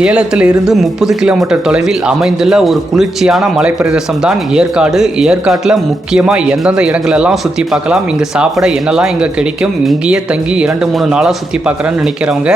சேலத்தில் இருந்து முப்பது கிலோமீட்டர் தொலைவில் அமைந்துள்ள ஒரு குளிர்ச்சியான மலைப்பிரதேசம் தான் ஏற்காடு. ஏற்காட்டில் முக்கியமாக எந்தெந்த இடங்களெல்லாம் சுற்றி பார்க்கலாம் இங்கே சாப்பிட என்னெல்லாம் இங்கே கிடைக்கும் இங்கேயே தங்கி இரண்டு மூணு நாளாக சுற்றி பார்க்குறேன்னு நினைக்கிறவங்க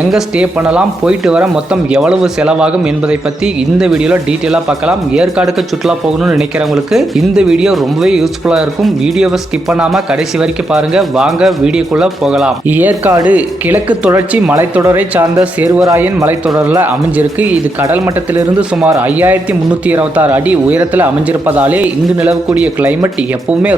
எங்கே ஸ்டே பண்ணலாம் போயிட்டு வர மொத்தம் எவ்வளவு செலவாகும் என்பதை பற்றி இந்த வீடியோவில் டீட்டெயிலாக பார்க்கலாம். ஏற்காடுக்கு சுற்றுலா போகணும்னு நினைக்கிறவங்களுக்கு இந்த வீடியோ ரொம்பவே யூஸ்ஃபுல்லாக இருக்கும். வீடியோவை ஸ்கிப் பண்ணாமல் கடைசி வரைக்கும் பாருங்கள் வாங்க வீடியோக்குள்ளே போகலாம். ஏற்காடு கிழக்கு தொடர்ச்சி மலைத்தொடரை சார்ந்த சேர்வராயன் மலைத்தொடரில் அமைஞ்சிருக்கு. இது கடல் மட்டத்திலிருந்து சுமார் ஐயாயிரத்தி முந்நூற்றி இருபத்தாறு அடி உயரத்தில் அமைஞ்சிருப்பதாலே இங்கு நிலவக்கூடிய கிளைமேட் எப்பவுமே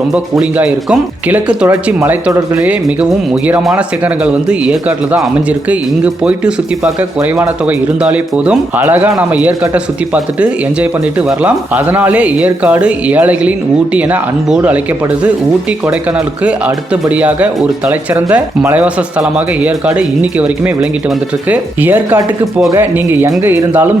ரொம்ப கூலிங்காக இருக்கும். கிழக்கு தொடர்ச்சி மலைத்தொடர்களிலே மிகவும் உயரமான சிகரங்கள் வந்து ஏற்காட்டில் தான் அமைஞ்சிருக்கு. இங்கு போயிட்டு சுற்றி பார்க்க குறைவான தொகை இருந்தாலே போதும். அழகா நம்ம ஏற்காட்டை சுற்றி பார்த்துட்டு என்ஜாய் பண்ணிட்டு வரலாம். அதனாலே ஏற்காடு ஏழைகளின் ஊட்டி என அன்போடு அழைக்கப்படுது. ஊட்டி கொடைக்கானலுக்கு அடுத்தபடியாக ஒரு தலைச்சிறந்த மலைவாச ஸ்தலமாக ஏற்காடு இன்னைக்கு வரைக்குமே விளங்கிட்டு வந்துட்டு இருக்கு. ஏற்காட்டுக்கு போக நீங்கள் எங்கே இருந்தாலும்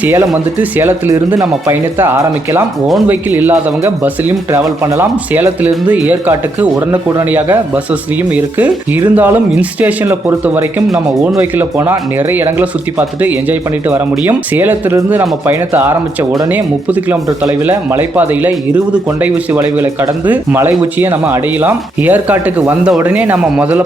சேலம் வந்துட்டு சேலத்திலிருந்து நம்ம பயணத்தை ஆரம்பிக்கலாம். ஓன் வெஹிக்கிள் இல்லாதவங்க பஸ்லையும் ட்ராவல் பண்ணலாம். சேலத்திலிருந்து ஏற்காட்டுக்கு உடனுக்குடனடியாக பஸ் வசதியும் இருக்குது இருந்தாலும் இன்ஸ்டேஷனில் பொறுத்த வரைக்கும் நம்ம ஓன் வெஹிக்கிளில் போனால் நிறைய இடங்களை சுற்றி பார்த்துட்டு என்ஜாய் பண்ணிட்டு வர முடியும். சேலத்திலிருந்து நம்ம பயணத்தை ஆரம்பித்த உடனே முப்பது கிலோமீட்டர் தொலைவில் மலைப்பாதையில் இருபது கொண்டை ஊசி வளைவுகளை கடந்து மலை உச்சியை நம்ம அடையலாம். ஏற்காட்டுக்கு வந்த உடனே நம்ம முதல்ல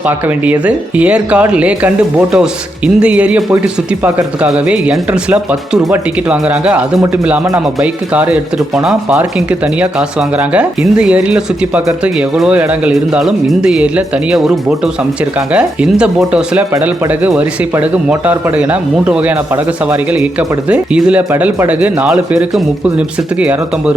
பார்க்க வேண்டியது Yercaud lake and boat house இந்த ஏரியா போயிட்டு சுற்றி பார்க்கறதுக்காகவே என்ட்ரன்ஸில் பத்து ரூபாய் டிக்கெட் வாங்குறாங்க. அது மட்டும் இல்லாமல் நம்ம பைக்கு காரை எடுத்துட்டு போனால் பார்க்கிங்க்கு தனியாக காசு வாங்குறாங்க. இந்த ஏரியில் சுற்றி பார்க்கறதுக்கு எவ்வளோ இடங்கள் இருந்தாலும் இந்த ஏரியில் தனியாக ஒரு போட் ஹவுஸ் அமைச்சிருக்காங்க. இந்த போட் ஹவுஸில் பெடல் படகு வரிசை படகு மோட்டார் படகு என மூன்று வகையான படகு சவாரிகள் இயக்கப்படுது. இதில் பெடல் படகு நாலு பேருக்கு முப்பது நிமிஷத்துக்கு இரநூத்தம்பது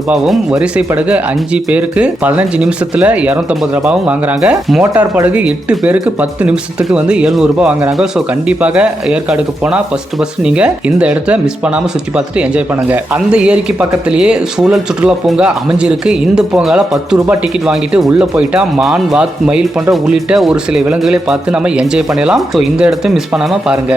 ரூபாவும் வரிசை படகு அஞ்சு பேருக்கு பதினஞ்சு நிமிஷத்தில் இரநூத்தம்பது ரூபாவும் வாங்குறாங்க. மோட்டார் படகு எட்டு பேருக்கு பத்து நிமிஷத்துக்கு வந்து எழுநூறுபா வாங்குறாங்க. ஸோ கண்டிப்பாக ஏற்காடுக்கு போனால் ஃபஸ்ட்டு ஃபஸ்ட்டு நீங்கள் இந்த இடத்த மிஸ் பண்ணாம சுற்றி பார்த்துட்டு என்ஜாய் பண்ணுங்க. அந்த ஏரிக்கு பக்கத்திலேயே சூழல் சுற்றுலா பூங்கா அமைஞ்சிருக்கு. இந்த பூங்கால பத்து ரூபாய் டிக்கெட் வாங்கிட்டு உள்ள போயிட்டா மான் வாத் மயில் போன்ற உள்ளிட்ட ஒரு சில விலங்குகளை பார்த்து நம்ம என்ஜாய் பண்ணலாம். ஸோ இந்த இடத்தையும் மிஸ் பண்ணாம பாருங்க.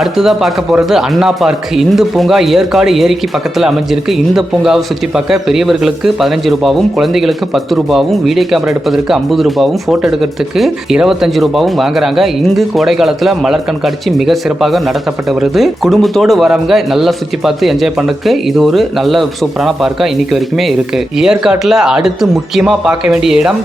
அடுத்ததா பார்க்க போறது அண்ணா பார்க். இந்த பூங்கா ஏற்காடு ஏரிக்கு பக்கத்தில் அமைஞ்சிருக்கு. இந்த பூங்காவை சுற்றி பார்க்க பெரியவர்களுக்கு பதினஞ்சு ரூபாவும் குழந்தைகளுக்கு பத்து ரூபாவும் வீடியோ கேமரா எடுப்பதற்கு ஐம்பது ரூபாவும் போட்டோ எடுக்கிறதுக்கு இருபத்தஞ்சு ரூபாவும் வாங்குறாங்க. இங்கு கோடை காலத்தில் மலர் கண்காட்சி மிக சிறப்பாக நடத்தப்பட்டு வருது. குடும்பத்தோடு வரவங்க நல்லா சுற்றி பார்த்து என்ஜாய் பண்ணுறதுக்கு இது ஒரு நல்ல சூப்பரான பார்க்காக இன்னைக்கு வரைக்குமே இருக்கு. ஏற்காட்டில் அடுத்து முக்கியமாக பார்க்க வேண்டிய இடம்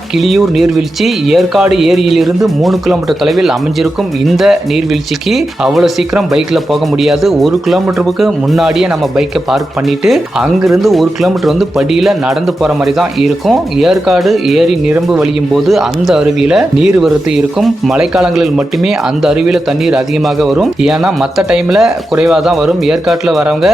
கிளியூர் நீர்வீழ்ச்சி. ஏற்காடு ஏரியிலிருந்து மூணு கிலோமீட்டர் தொலைவில் அமைஞ்சிருக்கும் இந்த நீர்வீழ்ச்சிக்கு அவ்வளோ சீக்கிரம் பைக்கில் போக முடியாது. ஒரு கிலோமீட்டருக்கு முன்னாடியே நம்ம பைக்கை பார்க் பண்ணிட்டு அங்கிருந்து ஒரு கிலோமீட்டர் வந்து படியில் நடந்து போகிற மாதிரி தான் இருக்கும். ஏற்காடு ஏரி நிரம்பு வழியும் போது அந்த அருவியில் நீர் வரத்து இருக்கும். மழைக்காலங்களில் மட்டுமே அந்த அருவியில் தண்ணீர் அதிகமாக வரும். ஏன்னா மற்ற டைமில் குறைவாக தான் வரும் ஏற்காட்டில் வரவங்க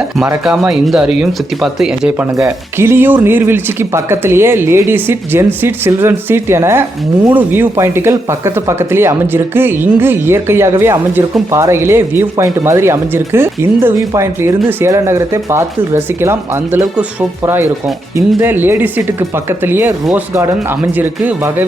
மறக்காம இந்த அருவியும் சுற்றி பார்த்து என்ஜாய் பண்ணுங்க. கிளியூர் நீர்வீழ்ச்சிக்கு பக்கத்திலேயே lady seat gent seat children seat என மூணு வியூ பாயிண்ட்டுகள் பக்கத்து பக்கத்திலேயே அமைஞ்சிருக்கு. இங்கு இயற்கையாகவே அமைஞ்சிருக்கும் பாறைகளே வியூ பாயிண்ட் மாதிரி அமைஞ்சிருக்கு. இந்த வியூ பாயிண்ட்ல இருந்து சேலம் நகரத்தை பார்த்து ரசிக்கலாம். அந்த அளவுக்கு சூப்பரா இருக்கும். இந்த லேடி சீட்டுக்கு பக்கத்திலேயே ரோஸ் கார்டன் அமைஞ்சிருக்கு. வகை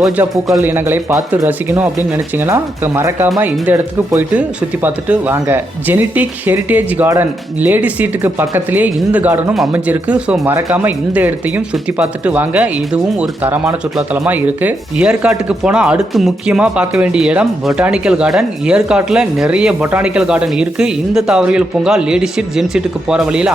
ரோஜா பூக்கள் இனங்களை பார்த்து ரசிக்கணும் அப்படின்னு நினைச்சீங்கன்னா மறக்காம இந்த இடத்துக்கு போயிட்டு சுத்தி பார்த்துட்டு வாங்க. ஜெனட்டிக் ஹெரிட்டேஜ் கார்டன் லேடி சீட்டுக்கு பக்கத்துலேயே இந்த கார்டனும் அமைஞ்சிருக்கு. ஸோ மறக்காமல் இந்த இடத்தையும் சுற்றி பார்த்துட்டு வாங்க. இதுவும் ஒரு தரமான சுற்றுலாத்தலமாக இருக்குது ஏற்காட்டுக்கு போனால் அடுத்து முக்கியமாக பார்க்க வேண்டிய இடம் பொட்டானிக்கல் கார்டன் ஏற்காட்டில் நிறைய பொட்டானிக்கல் கார்டன் இருக்குது இந்த தாவரவியல் பூங்கா லேடி சீட் ஜென் சீட்டுக்கு போகிற வழியில்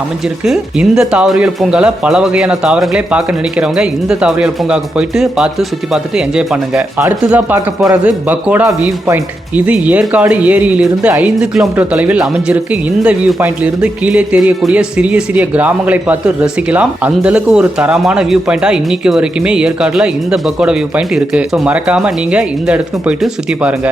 அமைஞ்சிருக்கு. இந்த தாவரவியல் பூங்கால பல வகையான தாவரங்களை பார்க்க நினைக்கிறவங்க இந்த தாவரவியல் பூங்காவுக்கு போயிட்டு பார்த்து சுற்றி பார்த்துட்டு என்ஜாய் பண்ணுங்க. அடுத்ததாக பார்க்க போகிறது பக்கோடா வியூ பாயிண்ட் இது ஏற்காடு ஏரியிலிருந்து ஐந்து கிலோமீட்டர் தொலைவில் அமைஞ்சிருக்கு. இந்த வியூ பாயிண்ட்ல இருந்து கீழே தெரியக்கூடிய சிறிய சிறிய கிராமங்களை பார்த்து ரசிக்கலாம். அந்த அளவுக்கு ஒரு தரமான வியூ பாயிண்டா இன்னைக்கு வரைக்குமே ஏற்காடுல இந்த பக்கோட வியூ பாயிண்ட் இருக்கு. ஸோ மறக்காம நீங்க இந்த இடத்துக்கு போயிட்டு சுத்தி பாருங்க.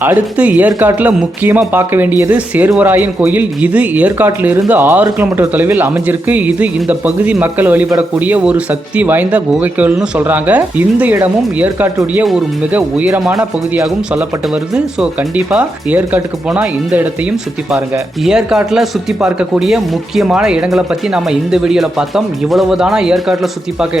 அடுத்து ஏற்காட்டுல முக்கியமா பார்க்க வேண்டியது சேர்வராயன் கோயில். இது ஏற்காட்டுல இருந்து ஆறு கிலோமீட்டர் தொலைவில் அமைஞ்சிருக்கு. இது இந்த பகுதி மக்கள் வழிபடக்கூடிய ஒரு சக்தி வாய்ந்த குகை கோயில்னு சொல்றாங்க. இந்த இடமும் ஏற்காட்டுடைய ஒரு மிக உயரமான பகுதியாகவும் சொல்லப்பட்டு வருது. ஸோ கண்டிப்பா ஏற்காட்டுக்கு போனா இந்த இடத்தையும் சுத்தி பாருங்க. ஏற்காட்டுல சுத்தி பார்க்கக்கூடிய முக்கியமான இடங்களை பற்றி நம்ம இந்த வீடியோவில் பார்த்தோம். இவ்வளவுதானா ஏற்காட்டில் சுற்றி பார்க்க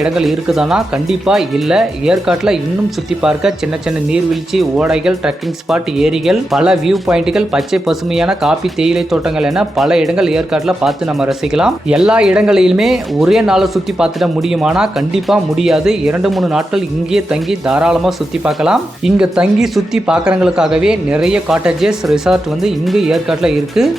இடங்கள் இருக்குதானா? கண்டிப்பாக இல்லை. ஏற்காட்டில் இன்னும் சுற்றி பார்க்க சின்ன சின்ன நீர்வீழ்ச்சி ஓடைகள் ட்ரெக்கிங் ஸ்பாட் ஏரிகள் பல வியூ பாயிண்ட்டுகள் பச்சை பசுமையான காபி தேயிலை தோட்டங்கள் என பல இடங்கள் ஏற்காட்டில் பார்த்து நம்ம ரசிக்கலாம். எல்லா இடங்களிலுமே ஒரே நாளில் சுற்றி பார்த்துட முடியுமானா? கண்டிப்பாக முடியாது. இரண்டு மூணு நாட்கள் இங்கேயே தங்கி தாராளமாக சுற்றி பார்க்கலாம். இங்கே தங்கி சுற்றி பார்க்குறவங்களுக்காகவே நிறைய காட்டேஜஸ் ரிசார்ட் வந்து இங்கே ஏற்காட்டில் இருக்குது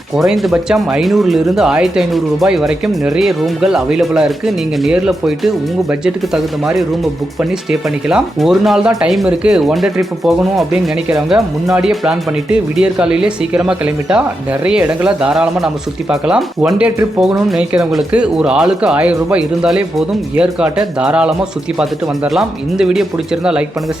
குறைந்த குறைஞ்சபட்சம் ஐநூறுலேருந்து ஆயிரத்தி ஐநூறு ரூபாய் வரைக்கும் நிறைய ரூம்கள் அவைலபிளாக இருக்குது நீங்கள் நேரில் போயிட்டு உங்கள் பட்ஜெட்டுக்கு தகுந்த மாதிரி ரூமை புக் பண்ணி ஸ்டே பண்ணிக்கலாம். ஒரு நாள் தான் டைம் இருக்குது ஒன் டே ட்ரிப் போகணும் அப்படின்னு நினைக்கிறவங்க முன்னாடியே பிளான் பண்ணிட்டு விடியற் காலையிலே சீக்கிரமாக கிளம்பிட்டா நிறைய இடங்களை தாராளமாக நம்ம சுற்றி பார்க்கலாம். ஒன் டே ட்ரிப் போகணும்னு நினைக்கிறவங்களுக்கு ஒரு ஆளுக்கு ஆயிரம் ரூபாய் இருந்தாலே போதும். ஏற்காட்டை தாராளமாக சுற்றி பார்த்துட்டு வந்துடலாம் இந்த வீடியோ பிடிச்சிருந்தா லைக் பண்ணுங்கள்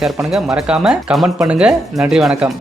ஷேர் பண்ணுங்கள் மறக்காமல் கமெண்ட் பண்ணுங்கள் நன்றி வணக்கம்.